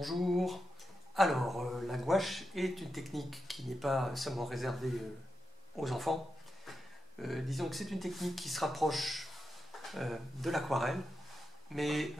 Bonjour. Alors, euh, la gouache est une technique qui n'est pas seulement réservée euh, aux enfants. Euh, disons que c'est une technique qui se rapproche de l'aquarelle, mais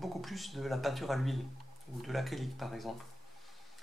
beaucoup plus de la peinture à l'huile ou de l'acrylique par exemple.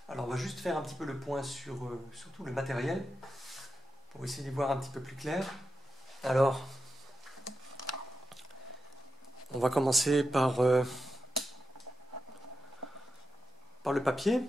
Alors, on va juste faire un petit peu le point sur surtout le matériel pour essayer de voir un petit peu plus clair. Alors, on va commencer par par le papier,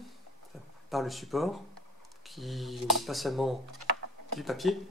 par le support, qui n'est pas seulement du papier,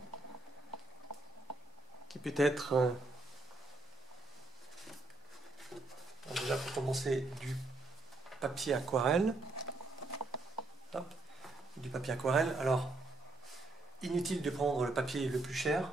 qui peut être, euh, déjà pour commencer, du papier aquarelle. du papier aquarelle. Alors, inutile de prendre le papier le plus cher.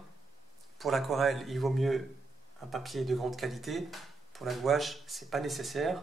Pour l'aquarelle, il vaut mieux un papier de grande qualité. Pour la gouache, c'est pas nécessaire.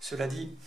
Cela dit,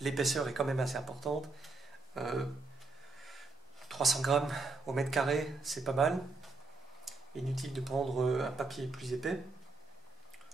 l'épaisseur est quand même assez importante. 300 euh, grammes au mètre carré, c'est pas mal. Inutile de prendre euh, un papier plus épais.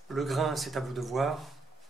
Le grain, c'est à vous de voir.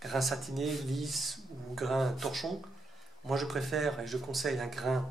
Grain satiné, lisse ou grain torchon. Moi, je préfère et je conseille un grain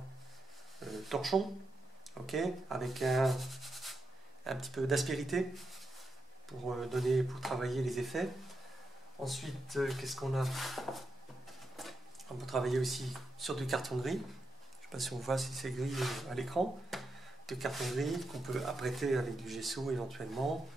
euh, torchon, ok, avec un, petit peu d'aspérité pour donner, pour travailler les effets. Ensuite, qu'est-ce qu'on a? On peut travailler aussi sur du carton gris. Je ne sais pas si on voit si c'est gris à l'écran. De carton gris qu'on peut apprêter avec du gesso éventuellement.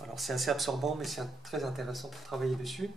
Alors c'est assez absorbant mais c'est très intéressant pour travailler dessus.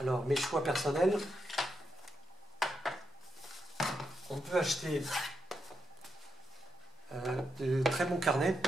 Alors mes choix personnels. On peut acheter euh, de très bons carnets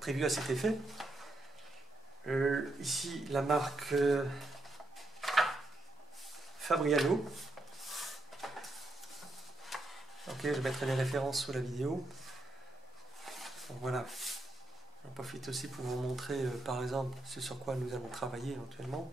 prévus à cet effet. Euh, ici la marque euh, Fabriano. Ok, je mettrai les références sous la vidéo. voilà. J'en profite aussi pour vous montrer, euh, par exemple, ce sur quoi nous allons travailler éventuellement.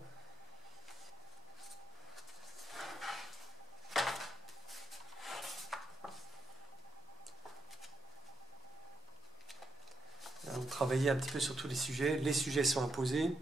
Travailler un petit peu sur tous les sujets. Les sujets sont imposés,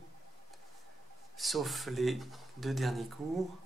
sauf les deux derniers cours.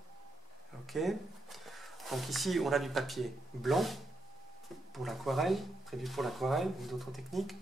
Ok. Donc ici, on a du papier blanc pour l'aquarelle, prévu pour l'aquarelle ou d'autres techniques.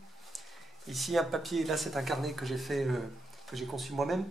Ici, un papier, là c'est un carnet que j'ai fait, euh, que j'ai conçu moi-même,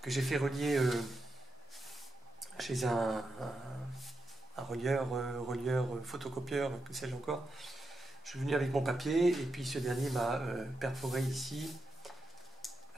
que j'ai fait relier euh, chez un, relieur, euh, relieur, photocopieur, que sais-je encore. Je suis venu avec mon papier et puis ce dernier m'a perforé ici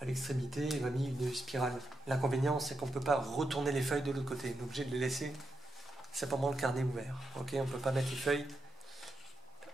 à l'extrémité, il m'a mis une spirale. L'inconvénient, c'est qu'on ne peut pas retourner les feuilles de l'autre côté. On est obligé de les laisser simplement le carnet ouvert. On ne peut pas mettre les feuilles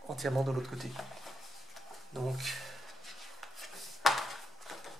entièrement de l'autre côté. Donc,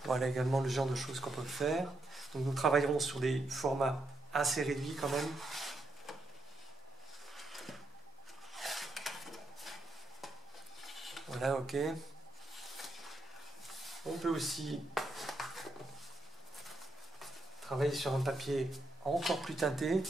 voilà également le genre de choses qu'on peut faire. Donc, nous travaillerons sur des formats assez réduits quand même. Voilà, ok. On peut aussi travailler sur un papier encore plus teinté.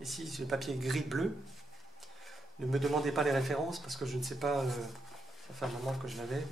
Ici, c'est le papier gris-bleu. Ne me demandez pas les références parce que je ne sais pas, euh, ça fait un moment que je l'avais.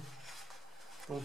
Donc,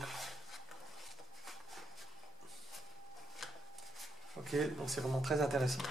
ok, donc c'est vraiment très intéressant.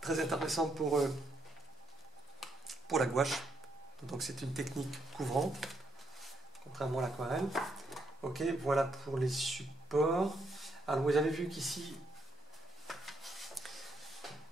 Très intéressant pour, euh, pour la gouache. Donc c'est une technique couvrante, contrairement à l'aquarelle. Ok, voilà pour les supports. Alors vous avez vu qu'ici,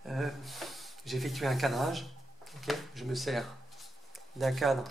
euh, j'ai effectué un cadrage. je me sers d'un cadre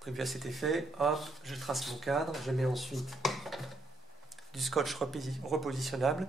prévu à cet effet. Hop, je trace mon cadre. Je mets ensuite du scotch repositionnable.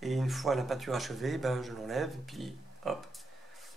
Et une fois la peinture achevée, ben, je l'enlève. Et puis, hop,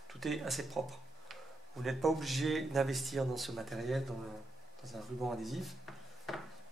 tout est assez propre. Vous n'êtes pas obligé d'investir dans ce matériel, dans, dans un ruban adhésif.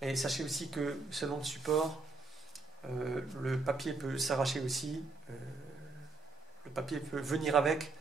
Et sachez aussi que selon le support, euh, le papier peut s'arracher aussi. Euh, le papier peut venir avec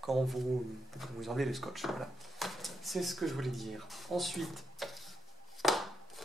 quand vous, vous enlevez le scotch. Voilà. C'est ce que je voulais dire. Ensuite,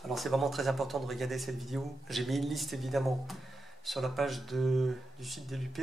alors c'est vraiment très important de regarder cette vidéo. J'ai mis une liste évidemment sur la page du site des l'UP.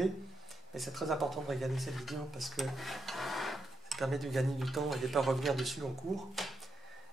Mais c'est très important de regarder cette vidéo parce que ça permet de gagner du temps et de ne pas revenir dessus en cours.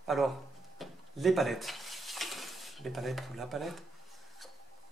Alors, les palettes. Les palettes ou la palette.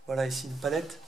Voilà ici une palette.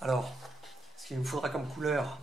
Alors, ce qu'il nous faudra comme couleur,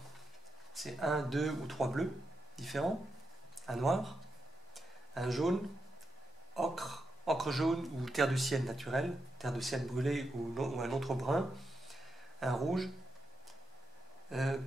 c'est un, deux ou trois bleus différents, un noir, un jaune, ocre, ocre jaune ou terre de sienne naturelle, terre de sienne brûlée ou, un autre brun, un rouge. Euh,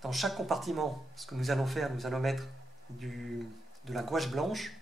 dans chaque compartiment, ce que nous allons faire, nous allons mettre de la gouache blanche,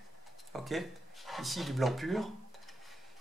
ici du blanc pur,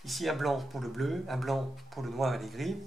ici un blanc pour le bleu, un blanc pour le noir et les gris,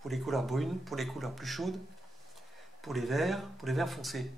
pour les couleurs brunes, pour les couleurs plus chaudes, pour les verts, pour les verts foncés.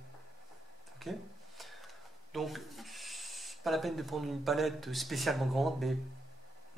ok Donc, pas la peine de prendre une palette spécialement grande, mais,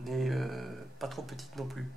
euh, pas trop petite non plus.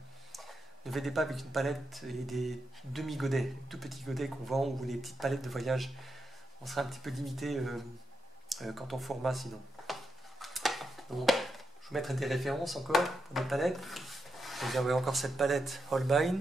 Ne venez pas avec une palette et des demi-godets, tout petits godets qu'on vend ou des petites palettes de voyage. On sera un petit peu limité euh, euh, quand on format sinon. Donc, mettrai des références encore pour des palettes. Vous avez encore cette palette Holbein.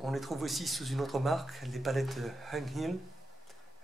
On les trouve aussi sous une autre marque, les palettes Hung Hill.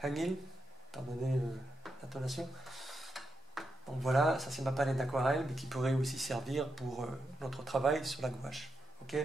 Hung Hill, pardonnez l'intonation. Donc voilà, ça c'est ma palette d'aquarelle, mais qui pourrait aussi servir pour euh, notre travail sur la gouache. Ok?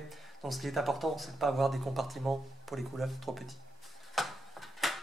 Donc ce qui est important, c'est de ne pas avoir des compartiments pour les couleurs trop petits.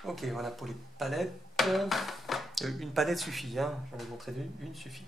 Ok, voilà pour les palettes. Euh, une palette suffit, hein, j'en ai montré deux, une suffit.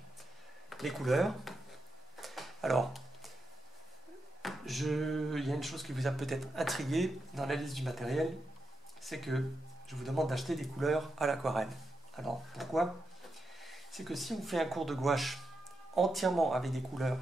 Les couleurs. Alors, il y a une chose qui vous a peut-être intrigué dans la liste du matériel, c'est que je vous demande d'acheter des couleurs à l'aquarelle. Alors, pourquoi? C'est que si on fait un cours de gouache entièrement avec des couleurs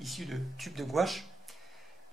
issues de tubes de gouache,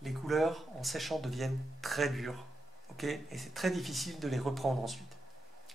les couleurs en séchant deviennent très dures. ok? Et c'est très difficile de les reprendre ensuite.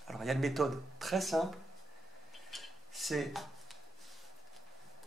Alors il y a une méthode très simple, c'est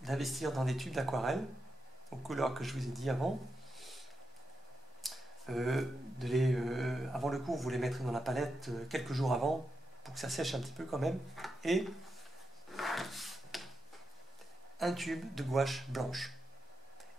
d'investir dans des tubes d'aquarelle aux couleurs que je vous ai dit avant. Euh, euh, avant le cours, vous les mettrez dans la palette euh, quelques jours avant pour que ça sèche un petit peu quand même, et un tube de gouache blanche.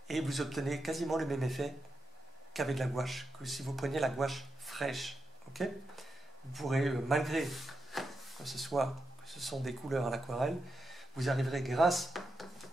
Et vous obtenez quasiment le même effet qu'avec la gouache, que si vous preniez la gouache fraîche. vous pourrez, malgré que ce soit ce sont des couleurs à l'aquarelle, vous arriverez grâce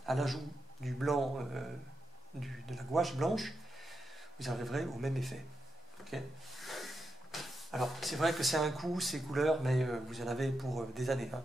à l'ajout du blanc euh, de la gouache blanche, vous arriverez au même effet. alors, c'est vrai que c'est un coût, ces couleurs, mais euh, vous en avez pour euh, des années. Hein.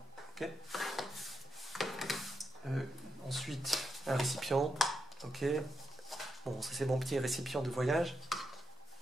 Ensuite, un récipient. Bon, ça c'est mon petit récipient de voyage.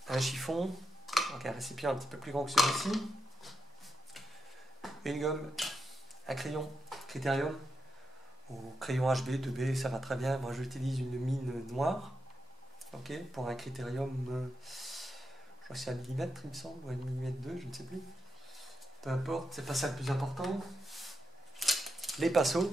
Un chiffon. Un récipient un petit peu plus grand que celui-ci. Une gomme. Un crayon. Critérium. Ou crayon HB, 2B, ça va très bien. Moi, j'utilise une mine noire. Ok. Pour un critérium c'est un millimètre, il me semble, ou un millimètre 2, je ne sais plus. Peu importe, c'est pas ça le plus important. Les pinceaux.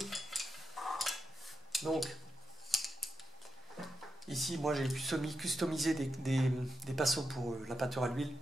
Donc, ici, moi j'ai customisé des, des, des, pinceaux pour euh, la peinture à l'huile.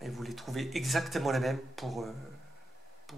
Et vous les trouvez exactement les mêmes pour, euh,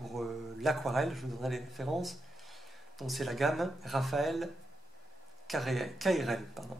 pour euh, l'aquarelle. Je vous donnerai les références. Donc, c'est la gamme Raphaël KRL. Pardon.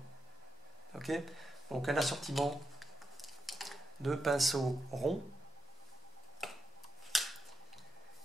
Donc, un assortiment de pinceaux ronds,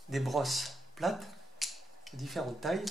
des brosses plates, différentes tailles.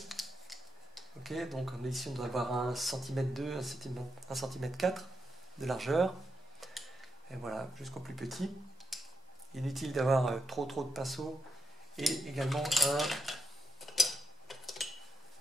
Ok, donc ici on doit avoir un cm 2, un cm, 1 cm 4 de largeur. Et voilà, jusqu'au plus petit. Inutile d'avoir euh, trop trop de pinceaux. Et également un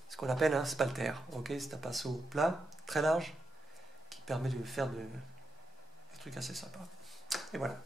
ce qu'on appelle un spalter. Ok, c'est un pinceau plat, très large, qui permet de faire de, des trucs assez sympas. Et voilà.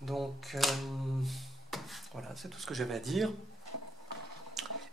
Donc, euh, voilà, c'est tout ce que j'avais à dire.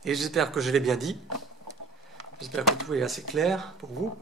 Et j'espère que je l'ai bien dit. J'espère que tout est assez clair pour vous.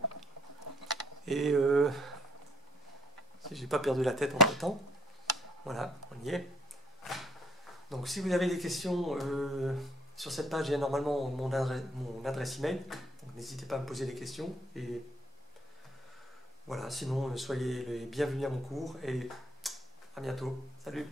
Et euh, si j'ai pas perdu la tête entre temps, voilà, on y est. Donc, si vous avez des questions euh, sur cette page, il y a normalement mon adresse, mon adresse email. Donc, n'hésitez pas à me poser des questions. Et voilà, sinon, soyez les bienvenus à mon cours et à bientôt. Salut